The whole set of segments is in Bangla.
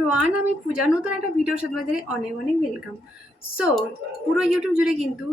এভরিওয়ান আমি পূজা নতুন একটা ভিডিওর সাথে অনেক অনেক ওয়েলকাম সো পুরো ইউটিউব জুড়ে কিন্তু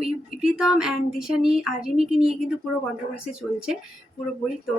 প্রীতম অ্যান্ড দিশানি আর রিমিকে নিয়ে কিন্তু পুরো কন্ট্রোভার্সি চলছে পুরোপুরি। তো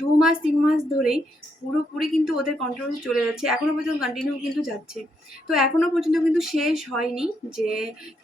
দু মাস, তিন মাস ধরেই পুরোপুরি কিন্তু ওদের কন্ট্রোভার্সি চলে যাচ্ছে। এখনও পর্যন্ত কন্টিনিউ কিন্তু যাচ্ছে। তো এখনও পর্যন্ত কিন্তু শেষ হয়নি যে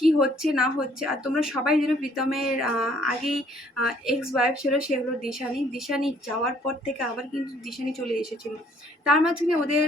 কি হচ্ছে, না হচ্ছে। আর তোমরা সবাই যেন প্রীতমের আগেই এক্স ওয়াইফ ছিল, সে হলো দিশানি। দিশানি যাওয়ার পর থেকে আবার কিন্তু দিশানি চলে এসেছিল। তার মাঝখানে ওদের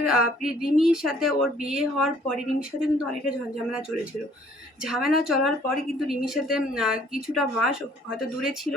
রিমির সাথে ওর বিয়ে হওয়ার পরে রিমির সাথে কিন্তু অনেকটা ঝঞ্ঝামেলা চলেছিল। ঝামেলা চলার পরে কিন্তু রিমির সাথে কিছুটা মাস হয়তো দূরে ছিল।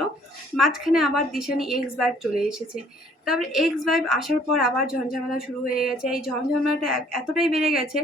মাঝখানে আবার দিশানি এক্স ভাইব চলে এসেছে। তারপর এক্স ভাইব আসার পর আবার ঝঞ্ঝামেলা শুরু হয়ে গেছে। এই ঝঞ্ঝামেলাটা এতটাই বেড়ে গেছে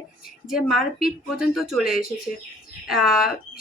যে মারপিট পর্যন্ত চলে এসেছে।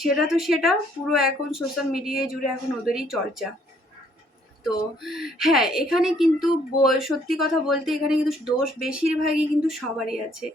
সেটা তো সেটা, পুরো এখন সোশ্যাল মিডিয়ায় জুড়ে এখন ওদেরই চর্চা। তো হ্যাঁ এখানে কিন্তু সত্যি কথা বলতে এখানে কিন্তু দোষ বেশিরভাগই কিন্তু সবারই আছে।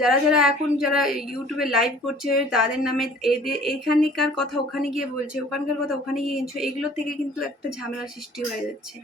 যারা যারা এখন যারা ইউটিউবে লাইভ করছে, তাদের নামে এদের এখানকার কথা ওখানে গিয়ে বলছে, ওখানকার কথা ওখানে গিয়ে বলছে এগুলো থেকে কিন্তু একটা ঝামেলা সৃষ্টি হয়ে যাচ্ছে।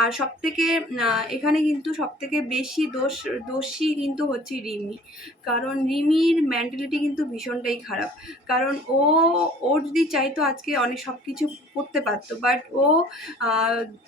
আর সব থেকে এখানে কিন্তু সব থেকে বেশি দোষ, দোষী কিন্তু হচ্ছে রিমি। কারণ রিমির মেন্টালিটি কিন্তু ভীষণটাই খারাপ। কারণ ও ও যদি চাইতো আজকে অনেক সব কিছু করতে পারতো বাট ও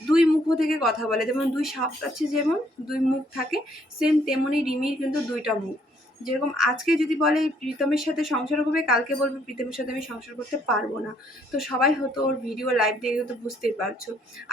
দুই মুখ থেকে কথা বলে। যেমন দুই সাপ আছে যেমন, দুই মুখ থাকে সেম তেমনই রিমির কিন্তু দুইটা মুখ। যেরকম আজকে যদি বলে প্রীতমের সাথে সংসার করবে কালকে বলবে প্রীতমের সাথে আমি সংসার করতে পারব না। তো সবাই হয়তো ওর ভিডিও লাইভ দেখে তো বুঝতেই পারছ।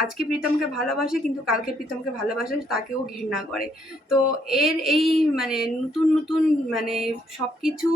আজকে প্রীতমকে ভালোবাসে, কিন্তু কালকে প্রীতমকে ভালোবাসে, তাকেও ঘৃণা করে। তো এর এই মানে নতুন নতুন মানে সব কিছু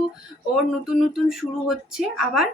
ওর নতুন নতুন শুরু হচ্ছে আবার।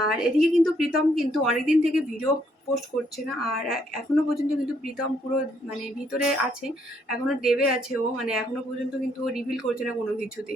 আর এদিকে কিন্তু প্রীতম কিন্তু অনেকদিন থেকে ভিডিও পোস্ট করছে না। আর এখনও এখনও পর্যন্ত কিন্তু প্রীতম পুরো মানে ভিতরে আছে, এখনও দেবে আছে ও মানে এখনও পর্যন্ত কিন্তু ও রিভিল করছে না কোনো কিছুতে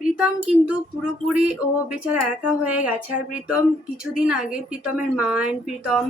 প্রীতম কিন্তু পুরোপুরি ও বেচারা একা হয়ে গেছে। আর প্রীতম কিছুদিন আগে প্রীতমের মা অ্যান্ড প্রীতম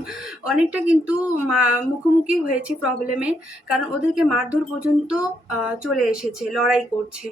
অনেকটা কিন্তু মুখোমুখি হয়েছে প্রবলেমে কারণ ওদেরকে মারধর পর্যন্ত চলে এসেছে, লড়াই করছে।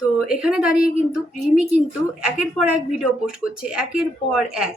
তো এখানে দাঁড়িয়ে কিন্তু রিমি কিন্তু একের পর এক ভিডিও পোস্ট করছে, একের পর এক।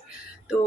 তো,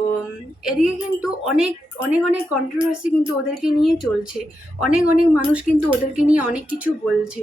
এদিকে কিন্তু অনেক অনেক অনেক কন্ট্রোভার্সি কিন্তু ওদেরকে নিয়ে চলছে। অনেক অনেক মানুষ কিন্তু ওদেরকে নিয়ে অনেক কিছু বলছে।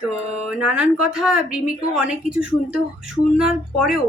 তো নানান কথা রিমিকেও অনেক কিছু শুনতে, শোনার পরেও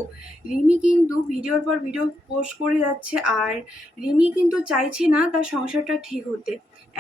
রিমি কিন্তু ভিডিওর পর ভিডিও পোস্ট করে যাচ্ছে আর রিমি কিন্তু চাইছে না তার সংসারটা ঠিক হতে।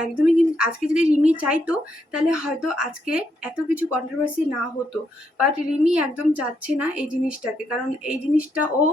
একদমই কিন্তু আজকে যদি রিমি চাইতো, তাহলে হয়তো আজকে এত কিছু কন্ট্রোভার্সি না হতো। বাট রিমি একদম চাচ্ছে না এই জিনিসটাকে। কারণ এই জিনিসটা ও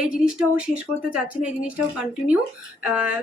এই জিনিসটা ও শেষ করতে চাচ্ছে না, এই জিনিসটাও কন্টিনিউ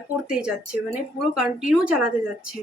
করতেই যাচ্ছে। মানে পুরো কন্টিনিউ চালাতে যাচ্ছে।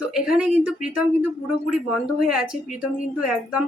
তো এখানে কিন্তু প্রীতম কিন্তু পুরোপুরি বন্ধ হয়ে আছে। প্রীতম কিন্তু একদম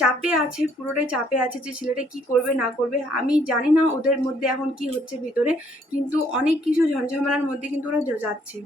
চাপে আছে, পুরোটাই চাপে আছে যে ছেলেটা কি করবে, না করবে। আমি জানি না ওদের মধ্যে এখন কি হচ্ছে ভিতরে, কিন্তু অনেক কিছু ঝঞ্ঝামেলার মধ্যে কিন্তু ওরা যাচ্ছে।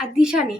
আর দিশানি।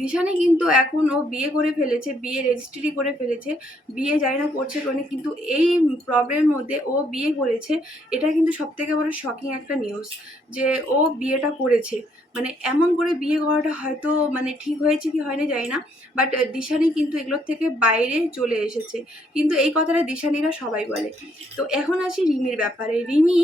দিশানি কিন্তু এখন ও বিয়ে করে ফেলেছে, বিয়ে রেজিস্ট্রি করে ফেলেছে, বিয়ে জানি না করছে কোনে কিন্তু এই প্রবলেমের মধ্যে ও বিয়ে করেছে, এটা কিন্তু সব থেকে বড় শকিং একটা নিউজ যে ও বিয়েটা করেছে। মানে এমন করে বিয়ে করাটা হয়তো মানে ঠিক হয়েছে কি হয়নি জানি না বাট দিশানি কিন্তু এগুলোর থেকে বাইরে চলে এসেছে। কিন্তু এই কথাটা দিশানিরা সবাই বলে। তো এখন আসি রিমির ব্যাপারে। রিমি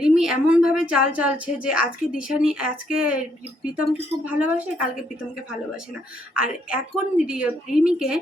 রিমি এমনভাবে চাল চালছে যে আজকে দিশানি, আজকে প্রীতমকে খুব ভালোবাসে কালকে প্রীতমকে ভালোবাসে না। আর এখন রিমিকে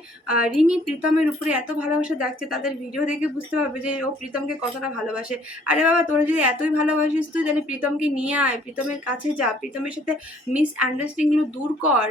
রিমি প্রীতমের উপরে এত ভালোবাসা দেখছে, তাদের ভিডিও দেখে বুঝতে পারবে যে ও প্রীতমকে কতটা ভালোবাসে। আরে বাবা, তোরা যদি এতই ভালোবাসিস তুই তাহলে প্রীতমকে নিয়ে আয়, প্রীতমের কাছে যা, প্রীতমের সাথে মিস আন্ডারস্ট্যান্ডিংগুলো দূর কর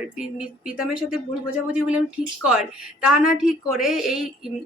প্রীতমের সাথে ভুল বোঝাবুঝিগুলো ঠিক কর। তা না ঠিক করে এই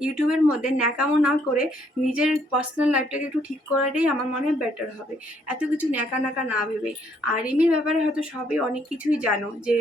ইউটিউবের মধ্যে ন্যাকামো না করে নিজের পার্সোনাল লাইফটাকে একটু ঠিক করাটাই আমার মনে হয় বেটার হবে। এত কিছু ন্যাকা ন্যাকা না ভেবে। আর রিমির ব্যাপারে হয়তো সবই অনেক কিছুই জানো। যে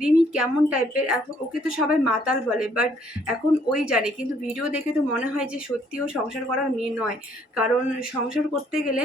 রিমি কেমন টাইপের এখন ওকে তো সবাই মাতাল বলে বাট এখন ওই জানে। কিন্তু ভিডিও দেখে তো মনে হয় যে সত্যি ও সংসার করার মেয়ে নয়। কারণ সংসার করতে গেলে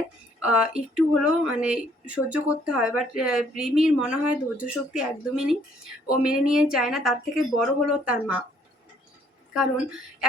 একটু হলেও মানে সহ্য করতে হয়। বাট রিমির মনে হয় ধৈর্য শক্তি একদমই নেই। ও মেনে নিয়ে চায় না, তার থেকে বড় হলো তার মা। কারণ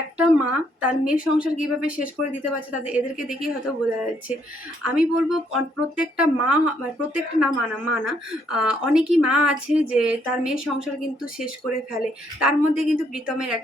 একটা মা তার মেয়ের সংসার কীভাবে শেষ করে দিতে পারছে তাদের, এদেরকে দেখেই হয়তো বোঝা যাচ্ছে। আমি বলব প্রত্যেকটা মা মানে প্রত্যেকটা না মানা মা না অনেকই মা আছে যে তার মেয়ের সংসার কিন্তু শেষ করে ফেলে। তার মধ্যে কিন্তু প্রীতমের এক,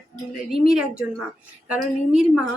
রিমির একজন মা। কারণ রিমির মা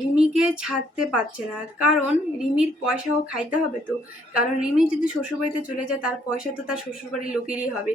রিমিকে ছাড়তে পারছে না। কারণ রিমির পয়সাও খাইতে হবে তো। কারণ রিমি যদি শ্বশুরবাড়িতে চলে যায়, তার পয়সা তো তার শ্বশুরবাড়ির লোকেরই হবে।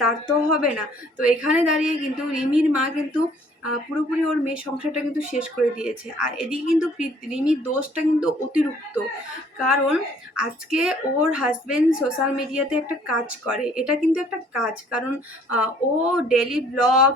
তার তো হবে না। তো এখানে দাঁড়িয়ে কিন্তু রিমির মা কিন্তু পুরোপুরি ওর মেয়ের সংসারটা কিন্তু শেষ করে দিয়েছে। আর এদিকে কিন্তু রিমির দোষটা কিন্তু অতিরিক্ত। কারণ আজকে ওর হাজব্যান্ড সোশ্যাল মিডিয়াতে একটা কাজ করে। এটা কিন্তু একটা কাজ। কারণ ও ডেলি ব্লগ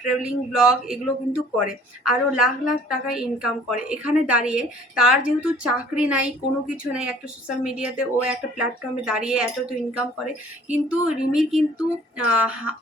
ট্রাভেলিং ব্লগ এগুলো কিন্তু করে। আর ও লাখ লাখ টাকা ইনকাম করে। এখানে দাঁড়িয়ে তার যেহেতু চাকরি নাই, কোনো কিছু নাই, একটা সোশ্যাল মিডিয়াতে ও একটা প্ল্যাটফর্মে দাঁড়িয়ে এত তো ইনকাম করে। কিন্তু রিমির কিন্তু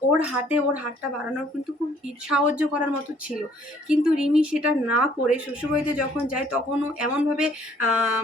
ওর হাতে, ওর হাতটা বাড়ানোর কিন্তু খুব সাহায্য করার মতো ছিল। কিন্তু রিমি সেটা না করে শ্বশুরবাড়িতে যখন যায় তখনও এমনভাবে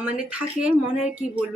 মানে থাকে মনের, কি বলব?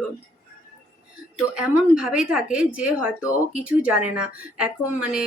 তো এমনভাবেই থাকে যে হয়তো ও কিছু জানে না। এখন মানে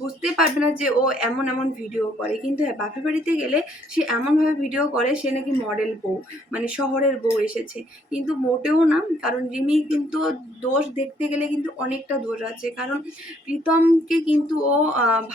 বুঝতে পারবে না যে ও এমন এমন ভিডিও করে। কিন্তু হ্যাঁ বাপের বাড়িতে গেলে সে এমনভাবে ভিডিও করে সে নাকি মডেল বউ মানে শহরের বউ এসেছে। কিন্তু মোটেও না, কারণ রিমি কিন্তু দোষ দেখতে গেলে কিন্তু অনেকটা দোষ আছে। কারণ প্রীতমকে কিন্তু ও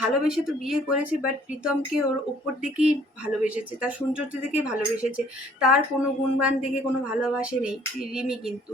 ভালোবেসে তো বিয়ে করেছে বাট প্রীতমকে ওর উপর দিকেই ভালোবেসেছে, তার সৌন্দর্য দেখেই ভালোবেসেছে। তার কোনো গুণবান দেখে কোনো ভালোবাসে নেই রিমি কিন্তু।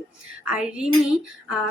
আর রিমি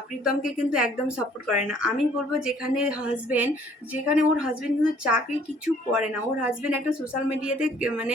প্রীতমকে কিন্তু একদম সাপোর্ট করে না। আমি বলব যেখানে হাজবেন্ড যেখানে ওর হাজব্যান্ড কিন্তু চাকরি কিছু করে না। ওর হাজব্যান্ড একটা সোশ্যাল মিডিয়াতে মানে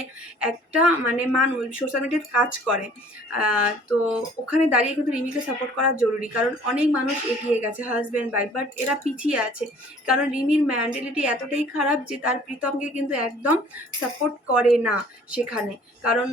একটা মানে মানুষ সোশ্যাল মিডিয়াতে কাজ করে। তো ওখানে দাঁড়িয়ে কিন্তু রিমিকে সাপোর্ট করা জরুরি। কারণ অনেক মানুষ এগিয়ে গেছে হাজব্যান্ড ওয়াইফ বাট এরা পিছিয়ে আছে। কারণ রিমির মেন্টালিটি এতটাই খারাপ যে তার প্রীতমকে কিন্তু একদম সাপোর্ট করে না সেখানে। কারণ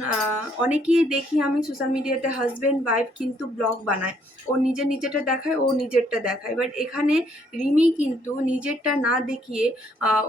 অনেকেই দেখি আমি সোশ্যাল মিডিয়াতে হাজব্যান্ড ওয়াইফ কিন্তু ব্লগ বানায়। ও নিজের নিজেরটা দেখায়, ও নিজেরটা দেখায়। বাট এখানে রিমি কিন্তু নিজেরটা না দেখিয়ে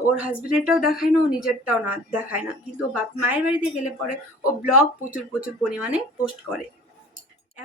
ওর হাজব্যান্ডেরটাও দেখায় না, ও নিজেরটাও না দেখায় না। কিন্তু বাপ মায়ের বাড়িতে গেলে পরে ও ব্লগ প্রচুর প্রচুর পরিমাণে পোস্ট করে।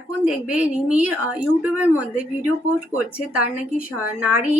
এখন দেখবে রিমির ইউটিউবের মধ্যে ভিডিও পোস্ট করছে তার নাকি নারী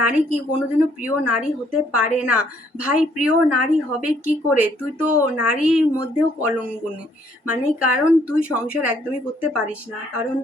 নারী কি কোনোদিনও প্রিয় নারী হতে পারে না। ভাই, প্রিয় নারী হবে কি করে? তুই তো নারীর মধ্যেও কলঙ্ক নেই। মানে কারণ তুই সংসার একদমই করতে পারিস না। কারণ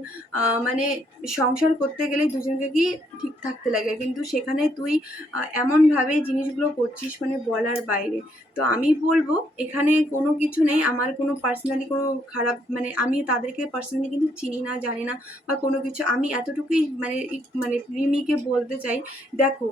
মানে সংসার করতে গেলে দুজনকে কি ঠিক থাকতে লাগে। কিন্তু সেখানে তুই এমনভাবে জিনিসগুলো করছিস মানে বলার বাইরে। তো আমি বলব, এখানে কোনো কিছু নেই। আমার কোনো পার্সোনালি কোনো খারাপ মানে আমি তাদেরকে পার্সোনালি কিন্তু চিনি না, জানি না, বা কোনো কিছু। আমি এতটুকুই মানে মানে রিমিকে বলতে চাই, দেখো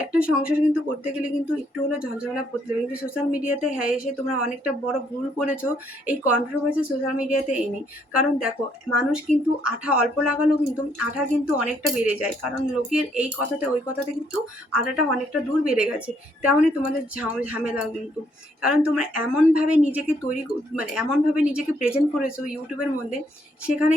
একটা সংসার কিন্তু করতে গেলে কিন্তু একটু হলেও ঝঞ্ঝামেলা করতে হবে। কিন্তু সোশ্যাল মিডিয়াতে হ্যাঁ এসে তোমরা অনেকটা বড় ভুল করেছ। এই কন্ট্রোভার্সি সোশ্যাল মিডিয়াতে এনে কারণ দেখো, মানুষ কিন্তু আঠা অল্প লাগালেও কিন্তু আঠা কিন্তু অনেকটা বেড়ে যায়। কারণ লোকের এই কথাতে, ওই কথাতে কিন্তু আঠাটা অনেকটা দূর বেড়ে গেছে। তেমনই তোমাদের ঝাম- ঝামেলাও কিন্তু। কারণ তোমরা এমনভাবে নিজেকে তৈরি মানে এমনভাবে নিজেকে প্রেজেন্ট করেছ ইউটিউবের মধ্যে, সেখানে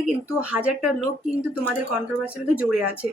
কিন্তু হাজারটা লোক কিন্তু তোমাদের কন্ট্রোভার্সির মধ্যে জড়ে আছে।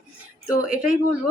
তো এটাই বলব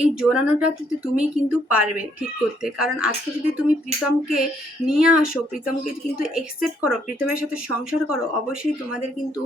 এই জোরানোটাতে তো তুমি কিন্তু পারবে ঠিক করতে। কারণ আজকে যদি তুমি প্রীতমকে নিয়ে আসো, প্রীতমকে কিন্তু একসেপ্ট করো, প্রীতমের সাথে সংসার করো, অবশ্যই তোমাদের কিন্তু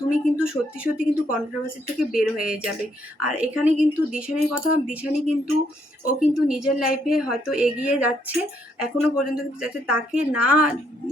তুমি কিন্তু সত্যি সত্যি কিন্তু কন্ট্রোভার্সি থেকে বের হয়ে যাবে। আর এখানে কিন্তু দিশানির কথা, দিশানি কিন্তু, ও কিন্তু নিজের লাইফে হয়তো এগিয়ে যাচ্ছে, এখনও পর্যন্ত কিন্তু যাতে তাকে না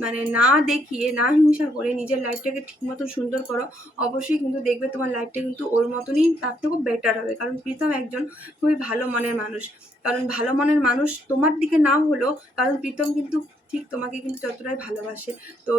মানে না দেখিয়ে, না হিংসা করে নিজের লাইফটাকে ঠিক মতো সুন্দর করো, অবশ্যই কিন্তু দেখবে তোমার লাইফটা কিন্তু ওর মতনই তার থেকেও বেটার হবে। কারণ প্রীতম একজন খুবই ভালো মনের মানুষ। কারণ ভালো মনের মানুষ তোমার দিকে না হলেও কারণ প্রীতম কিন্তু ঠিক তোমাকে কিন্তু যতটাই ভালোবাসে। তো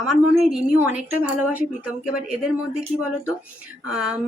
আমার মনে হয় রিমিও অনেকটাই ভালোবাসে প্রীতমকে বাট এদের মধ্যে কি বলতো?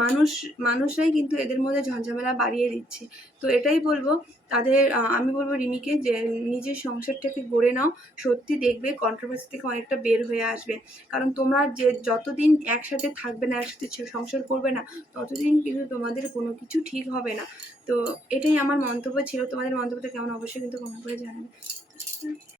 মানুষ, মানুষরাই কিন্তু এদের মধ্যে ঝঞ্ঝামেলা বাড়িয়ে দিচ্ছে। তো এটাই বলব, তাদের আমি বলব রিমিকে যে নিজের সংসারটাকে গড়ে নাও, সত্যি দেখবে কন্ট্রোভার্সি থেকে অনেকটা বের হয়ে আসবে। কারণ তোমরা যে যতদিন একসাথে থাকবে না, একসাথে সংসার করবে না, ততদিন কিন্তু তোমাদের কোনো কিছু ঠিক হবে না। তো এটাই আমার মন্তব্য ছিল। তোমাদের মন্তব্যটা কেমন? অবশ্যই কিন্তু কমেন্ট করে জানাবে।